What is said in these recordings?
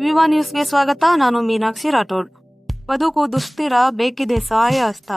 ವಿವಾ ನ್ಯೂಸ್ಗೆ ಸ್ವಾಗತ. ನಾನು ಮೀನಾಕ್ಷಿ ರಾಠೋಡ್. ಬದುಕು ದುಸ್ಥಿರ, ಬೇಕಿದೆ ಸಹಾಯ ಹಸ್ತ.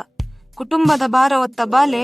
ಕುಟುಂಬದ ಭಾರ ಹೊತ್ತ ಬಾಲೆ,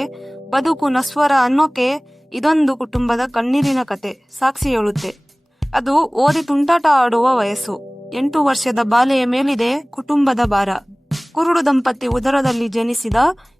ಬದುಕು ನಸ್ವರ ಅನ್ನೋಕೆ ಇದೊಂದು ಕುಟುಂಬದ ಕಣ್ಣೀರಿನ ಕತೆ, ಸಾಕ್ಷಿ ಹೇಳುತ್ತೆ. ಅದು ಓದಿ ತುಂಟಾಟ ಆಡುವ ವಯಸ್ಸು. ಎಂಟು ವರ್ಷದ ಬಾಲೆಯ ಮೇಲಿದೆ ಕುಟುಂಬದ ಭಾರ. ಕುರುಡು ದಂಪತಿ ಉದರದಲ್ಲಿ ಜನಿಸಿದ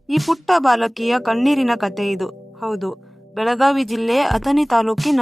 ಈ ಪುಟ್ಟ ಬಾಲಕಿಯ ಕಣ್ಣೀರಿನ ಕತೆ ಇದು. ಹೌದು, ಬೆಳಗಾವಿ ಜಿಲ್ಲೆ ಅಥಣಿ ತಾಲೂಕಿನ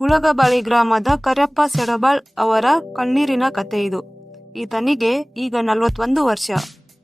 ಹುಳಗಬಾಳಿ ಗ್ರಾಮದ ಕರ್ಯಪ್ಪ ಸೆಡಬಾಳ್ ಅವರ ಕಣ್ಣೀರಿನ ಕತೆ ಇದು. ಈತನಿಗೆ ಈಗ ನಲವತ್ತೊಂದು ವರ್ಷ,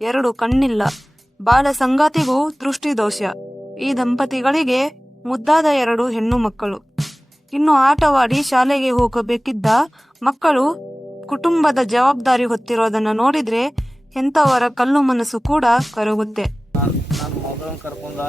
ಎರಡು ಕಣ್ಣಿಲ್ಲ, ಬಾಲ ಸಂಗಾತಿಗೂ ದೃಷ್ಟಿದೋಷ ಈ ದಂಪತಿಗಳಿಗೆ ಮುದ್ದಾದ ಎರಡು ಹೆಣ್ಣು ಮಕ್ಕಳು. ಇನ್ನು ಆಟವಾಡಿ ಶಾಲೆಗೆ ಹೋಗಬೇಕಿದ್ದ ಮಕ್ಕಳು ಕುಟುಂಬದ ಜವಾಬ್ದಾರಿ ಹೊತ್ತಿರೋದನ್ನು ನೋಡಿದ್ರೆ ಎಂಥವರ ಕಲ್ಲು ಮನಸ್ಸು ಕೂಡ ಕರಗುತ್ತೆ. ನಾನು ನನ್ನ ಮಗಳನ್ನ ಕರ್ಕೊಂಡ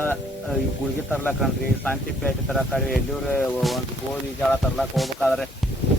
ಗುಳಿಗೆ ತರ್ಲಕ್ಕನ್ರಿ ಶಾಂತಿ ಪೇಟೆ ತರಕಾರಿ ಎಲ್ಲಿವ್ರೆ ಒಂದು ಗೋಧಿ ಜೋಳ ತರ್ಲಕ್ಕ ಹೋಗ್ಬೇಕಾದ್ರೆ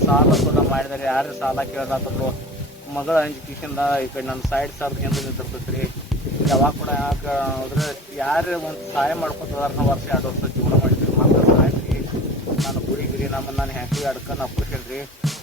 ಸಾಲ ಸುಲ ಮಾಡಿದರೆ ಯಾರು ಸಾಲ ಕೇಳತ್ತರು ಮಗಳ ಅಂಜಿಕಿಂದ ಈ ಕಡೆ ನನ್ನ ಸೈಡ್ ಸರ್ ಹಿಂದೆ ನಿಂತಿರ್ತೈತ್ರಿ ಯಾವಾಗ ಕೂಡ ಯಾಕೆ ಹೋದ್ರೆ ಯಾರು ಒಂದು ಸಹಾಯ ಮಾಡ್ಕೊತಾರ ನಾವು ವರ್ಷ ಎರಡು ವರ್ಷ ಜೀವನ ಮಾಡಿದ್ರಿ ಮತ್ತೆ ಸಾಯ್ತ್ರಿ ನಾನು ಗುಳಿಗಿರಿ ನಮ್ಮ ನಾನು ಹೆಂಗೆ ಅಡ್ಕೊಂಡು ಅಪ್ಪಿಸೇನ್ ರೀ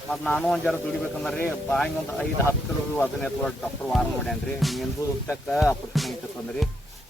ಮತ್ತು ನಾನು ಒಂದು ಜರ ದುಡಿಬೇಕಂದ್ರೆ ರೀ ಬಾಯಿ ಒಂದು ಐದು ಹತ್ತು ಕಿಲೋ ಅದನ್ನ ಎತ್ಕೊಂಡು ಡಾಕ್ಟರ್ ವಾರ ಮಾಡ್ಯಾನ ರೀ ನಿಂದು ಉತ್ತಕ್ಕ ಅಪರ್ಚುನಿಟಿ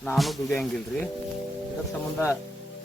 ನಾನು ದುಡಿಯಂಗಿಲ್ಲ ರೀ ಇದ್ರ ಸಂಬಂಧ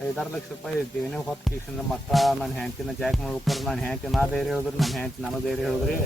ಐದಾರು ಲಕ್ಷ ರೂಪಾಯಿ ದೇವನೇ ಹೊತ್ತು ಕಿಶಿಂದ ಮಕ್ಕಳ ನನ್ನ ಹೆಂಡತಿನ ಜಾಕ್ ಮಾಡ್ಬೇಕಾದ್ರೆ ನಾನು ಹೆಂಡತಿ ನಾ ಧೈರ್ಯ ಹೇಳಿದ್ರಿ ನನ್ನ ಹೆಂಡತಿ ನಾನು ಧೈರ್ಯ ಹೇಳಿದ್ರಿ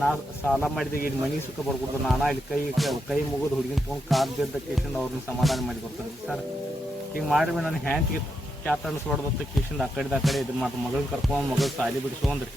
ನಾ ಸಾಲ ಮಾಡಿದಾಗ ಇಲ್ಲಿ ಮನೆ ಸುಖ ಬರ್ಕೊಡ್ದು ನಾನು ಇಲ್ಲಿ ಕೈ ಕೈ ಮುಗಿದು ಹುಡುಗಿನ ತೊಗೊಂಡು ಕಾಲು ಬಿದ್ದ ಕೇಸಿಂದ ಅವ್ರನ್ನ ಸಮಾಧಾನ ಮಾಡಿ ಬರ್ತಾರೆ ಸರ್, ಹಿಂಗೆ ಮಾಡಿದ್ರೆ ನನ್ನ ಹೆಂಡತಿಗೆ ಕ್ಯಾತ ಅನ್ಸ್ಬಾರ್ದು ಕೇಸಿಂದ ಆ ಕಡೆದ ಆ ಕಡೆ ಇದು ಮತ್ತು ಮಗಳನ್ನ ಕರ್ಕೊಂಡು ಮಗಳು ಸಾಲಿ ಬಿಡಿಸ್ಕೊಂಡ್ರಿ.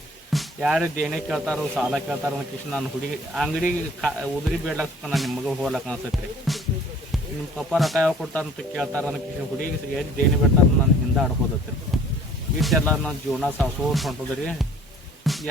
ಯಾರು ದೇಣೆ ಕೇಳ್ತಾರೋ ಸಾಲ ಕೇಳ್ತಾರೋ ಕಿಶನ್ ನಾನು ಹುಡುಗಿ ಅಂಗಡಿಗೆ ಕಾ ಉದುರಿ ಬೇಡ್ಲಕ್ಕ ನಾನು ನಿಮ್ಮ ಮಗಳು ಹೋಗ್ಲಕ್ಕ ಅನ್ಸತ್ರಿ ನಿಮ್ಮ ಪಪ್ಪ ರೊಕ್ಕ ಯಾವ ಕೊಡ್ತಾರ ಅಂತ ಕೇಳ್ತಾರೆ ಕಿಶನ್ ಹುಡುಗಿ ಎಲ್ಲಿ ದೇಣಿ ಬಿಡ್ತಾರ ನಾನು ಹಿಂದೆ ಆಡ್ಕೋದತ್ತೆ ಇಷ್ಟೆಲ್ಲ ನನ್ನ ಜೀವನ ಸಾಸೋದು ಹೊಂಟದ್ರಿ.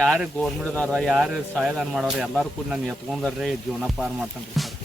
ಯಾರು ಗೌರ್ಮೆಂಟ್ದವ್ರ ಯಾರು ಸಹಾಯದಾನ ಮಾಡೋರು ಎಲ್ಲರೂ ಕೂಡ ನಾನು ಎತ್ಕೊಂಡ್ರಿ ಜೀವನ ಪಾರು ಮಾಡ್ತಾನೆ ಸರ್.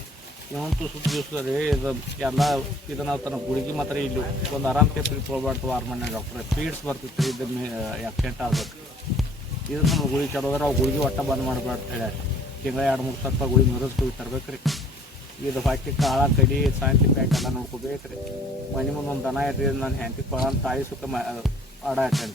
ಇವಂತೂ ಸುದ್ದಿ ದಿವಸ ರೀ ಇದು ಎಲ್ಲ ಇದನ್ನ ತನ್ನ ಗುಳಿಗೆ ಮಾತ್ರ ಇಲ್ಲಿ ಒಂದು ಆರಾಮ್ ಟೇಪ್ರಿಗೆ ತೊಗೊಬಾರ್ದು ಆರು ಮನೆ ಡಾಕ್ಟ್ರೆ. ಫೀಡ್ಸ್ ಬರ್ತಿತ್ತು ರೀ ಇದು ಆಕ್ಸಿಡೆಂಟ್ ಆಗ್ಬೇಕು ಇದು ನಮ್ಮ ಗುಳಿಗೆ ಚಲೋದ್ರೆ ಅವು ಗುಳಿಗೆ ಒಟ್ಟ ಬಂದ್ ಮಾಡ್ಬಾರ್ದು. ಹೇಳಿ ತಿಂಗಳ ಎರಡು ಮೂರು ಸಾವಿರ ರೂಪಾಯಿ ಗುಳಿಗೆ ತರಬೇಕು ತರ್ಬೇಕು ರೀ ಇದು ಹೊಟ್ಟೆ ಕಾಳ, ಕಡಿ ಸಾಯಂತಿ ಪ್ಯಾಕ್ ಎಲ್ಲ ನೋಡ್ಕೋಬೇಕು ರೀ ಮನೆ ಮುಂದೆ ಒಂದು ದನ ಇದ್ರಿ ನನ್ನ ಹೆಂಡತಿ ಕೊಳ ತಾಯಿ ಸುಖ ಆಡ ಆಡ ರೀ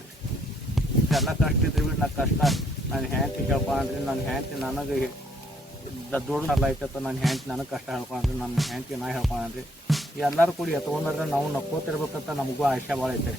ಇಷ್ಟೆಲ್ಲ ಇದ್ರಿ ಬಿಟ್ಟು ನಾ ಕಷ್ಟ. ನಾನು ಹೆಂಡತಿ ಅಂದ್ರೆ ನನ್ನ ಹೆಂಡತಿ ನನಗೆ ದೊಡ್ಡ ಅಲ್ಲ ನನ್ನ ಹೆಂಡತಿ ನನಗೆ ಕಷ್ಟ ಹೇಳ್ಕೊಂಡ್ರಿ ನನ್ನ ಹೆಂಡತಿ ನಾ ಹೇಳ್ಕೊಂಡ್ರಿ ಎಲ್ಲರೂ ಕೂಡಿ ಎತ್ಕೊಂಡ್ರೆ ನಾವು ನಕ್ಕೋತಿರ್ಬೇಕಂತ ನಮಗೂ ಆಶೆ ಭಾಳ ಐತೆ.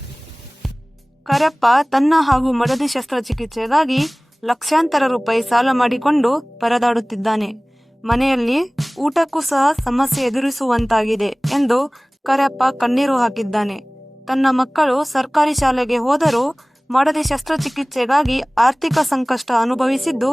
ಕರಪ್ಪ ತನ್ನ ಹಾಗೂ ಮಡದಿ ಶಸ್ತ್ರಚಿಕಿತ್ಸೆಗಾಗಿ ಲಕ್ಷಾಂತರ ರೂಪಾಯಿ ಸಾಲ ಮಾಡಿಕೊಂಡು ಪರದಾಡುತ್ತಿದ್ದಾನೆ. ಮನೆಯಲ್ಲಿ ಊಟಕ್ಕೂ ಸಹ ಸಮಸ್ಯೆ ಎದುರಿಸುವಂತಾಗಿದೆ ಎಂದು ಕರಪ್ಪ ಕಣ್ಣೀರು ಹಾಕಿದ್ದಾನೆ. ತನ್ನ ಮಕ್ಕಳು ಸರ್ಕಾರಿ ಶಾಲೆಗೆ ಹೋದರೂ ಮಾಡದೆ ಶಸ್ತ್ರಚಿಕಿತ್ಸೆಗಾಗಿ ಆರ್ಥಿಕ ಸಂಕಷ್ಟ ಅನುಭವಿಸಿದ್ದು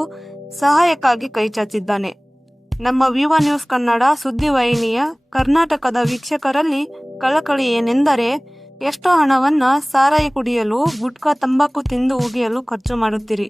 ಸಹಾಯಕ್ಕಾಗಿ ಕೈಚಾಚಿದ್ದಾನೆ ನಮ್ಮ ವಿವಾ ನ್ಯೂಸ್ ಕನ್ನಡ ಸುದ್ದಿವಾಹಿನಿಯ ಕರ್ನಾಟಕದ ವೀಕ್ಷಕರಲ್ಲಿ ಕಳಕಳಿ ಏನೆಂದರೆ, ಎಷ್ಟೋ ಹಣವನ್ನು ಸಾರಾಯಿ ಕುಡಿಯಲು ಗುಟ್ಕಾ ತಂಬಾಕು ತಿಂದು ಉಗಿಯಲು ಖರ್ಚು ಮಾಡುತ್ತೀರಿ.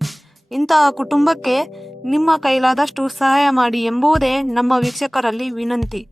ಇಂತಹ ಕುಟುಂಬಕ್ಕೆ ನಿಮ್ಮ ಕೈಲಾದಷ್ಟು ಸಹಾಯ ಮಾಡಿ ಎಂಬುದೇ ನಮ್ಮ ವೀಕ್ಷಕರಲ್ಲಿ ವಿನಂತಿ.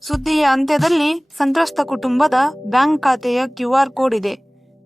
ಸುದ್ದಿಯ ಅಂತ್ಯದಲ್ಲಿ ಸಂತ್ರಸ್ತ ಕುಟುಂಬದ ಬ್ಯಾಂಕ್ ಖಾತೆಯ ಕ್ಯೂ ಆರ್ ಕೋಡ್ ಇದೆ.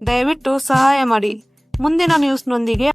ದಯವಿಟ್ಟು ಸಹಾಯ ಮಾಡಿ. ಮುಂದಿನ ನ್ಯೂಸ್ನೊಂದಿಗೆ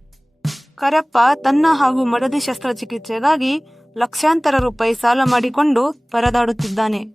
ಕರಪ್ಪ ತನ್ನ ಹಾಗೂ ಮಡದಿ ಶಸ್ತ್ರಚಿಕಿತ್ಸೆಗಾಗಿ ಲಕ್ಷಾಂತರ ರೂಪಾಯಿ ಸಾಲ ಮಾಡಿಕೊಂಡು ಪರದಾಡುತ್ತಿದ್ದಾನೆ.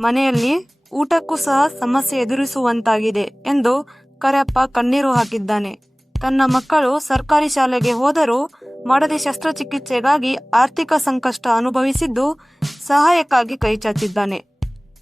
ಮನೆಯಲ್ಲಿ ಊಟಕ್ಕೂ ಸಹ ಸಮಸ್ಯೆ ಎದುರಿಸುವಂತಾಗಿದೆ ಎಂದು ಕರಪ್ಪ ಕಣ್ಣೀರು ಹಾಕಿದ್ದಾನೆ. ತನ್ನ ಮಕ್ಕಳು ಸರ್ಕಾರಿ ಶಾಲೆಗೆ ಹೋದರೂ ಮಾಡದೆ ಶಸ್ತ್ರಚಿಕಿತ್ಸೆಗಾಗಿ ಆರ್ಥಿಕ ಸಂಕಷ್ಟ ಅನುಭವಿಸಿದ್ದು ಸಹಾಯಕ್ಕಾಗಿ ಕೈಚಾಚಿದ್ದಾನೆ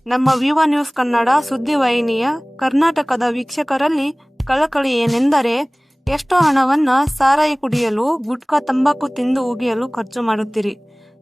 ನಮ್ಮ ವಿವ ನ್ಯೂಸ್ ಕನ್ನಡ ಸುದ್ದಿವಾಹಿನಿಯ ಕರ್ನಾಟಕದ ವೀಕ್ಷಕರಲ್ಲಿ ಕಳಕಳಿ ಏನೆಂದರೆ, ಎಷ್ಟೋ ಹಣವನ್ನ ಸಾರಾಯಿ ಕುಡಿಯಲು ಗುಟ್ಕಾ ತಂಬಾಕು ತಿಂದು ಉಗಿಯಲು ಖರ್ಚು ಮಾಡುತ್ತೀರಿ.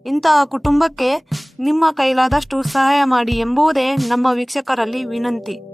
ಇಂತಹ ಕುಟುಂಬಕ್ಕೆ ನಿಮ್ಮ ಕೈಲಾದಷ್ಟು ಸಹಾಯ ಮಾಡಿ ಎಂಬುದೇ ನಮ್ಮ ವೀಕ್ಷಕರಲ್ಲಿ ವಿನಂತಿ.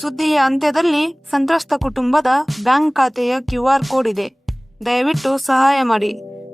ಸುದ್ದಿಯ ಅಂತ್ಯದಲ್ಲಿ ಸಂತ್ರಸ್ತ ಕುಟುಂಬದ ಬ್ಯಾಂಕ್ ಖಾತೆಯ ಕ್ಯೂ ಆರ್ ಕೋಡ್ ಇದೆ. ದಯವಿಟ್ಟು ಸಹಾಯ ಮಾಡಿ.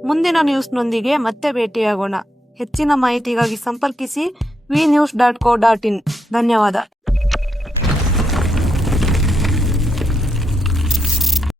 ಮುಂದಿನ ನ್ಯೂಸ್ನೊಂದಿಗೆ ಮತ್ತೆ ಭೇಟಿಯಾಗೋಣ. ಹೆಚ್ಚಿನ ಮಾಹಿತಿಗಾಗಿ ಸಂಪರ್ಕಿಸಿ V news dot co dot in ಧನ್ಯವಾದ.